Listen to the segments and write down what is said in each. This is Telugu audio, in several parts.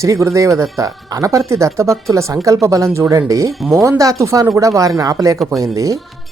శ్రీ గురుదేవ దత్త అనపర్తి దత్తభక్తుల సంకల్ప బలం చూడండి. మోందా తుఫాను కూడా వారిని ఆపలేకపోయింది.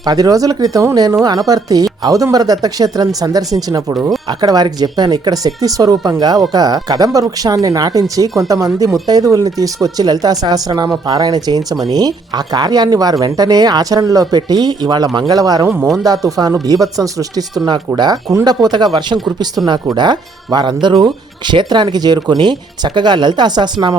పది రోజుల క్రితం నేను అనపర్తి ఔదుంబర దత్తక్షేత్రం సందర్శించినప్పుడు అక్కడ వారికి చెప్పాను ఇక్కడ శక్తి స్వరూపంగా ఒక కదంబ వృక్షాన్ని నాటించి కొంతమంది ముత్తైదువుల్ని తీసుకొచ్చి లలితా సహస్రనామ పారాయణ చేయించమని ఆ కార్యాన్ని వారు వెంటనే ఆచరణలో పెట్టి ఇవాళ మంగళవారం మోందా తుఫాను బీభత్సం సృష్టిస్తున్నా కూడా కుండపోతగా వర్షం కురిపిస్తున్నా కూడా వారందరూ క్షేత్రానికి చేరుకొని చక్కగా లలితా సహస్రనామ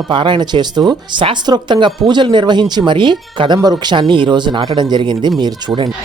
పారాయణ చేస్తూ శాస్త్రోక్తంగా పూజలు నిర్వహించి మరీ కదంబ వృక్షాన్ని ఈరోజు నాటడం జరిగింది. మీరు చూడండి.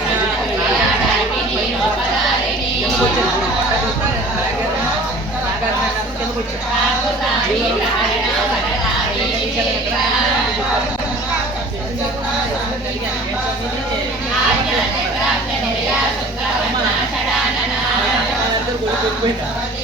యథా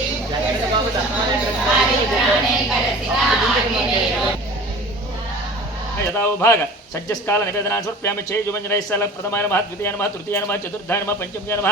భాగ సజ్జస్కాల నివేదనా సమర్ప్యామి. చేయుమంజనైశాల ప్రథమాయ నమ ద్వితీయ నమ తృతీయ నమ చతుర్థాయ నమ పంచమ్య నమ.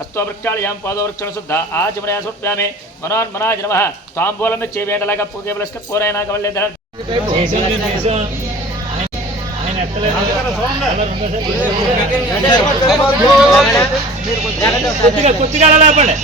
అస్తో వృక్షాళయాం పాదోవృక్షణ శుద్ధ. ఆచమనయ సమర్ప్యామి. మనోన్మనాజ నమ. తాంబూలం చేవేండలాగా పూగేబలస్క పూరైనా కవల్లేద కొద్దిగా కొద్దిగా లేపండి.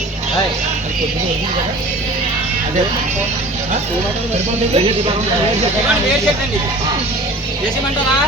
చేసేమంటారా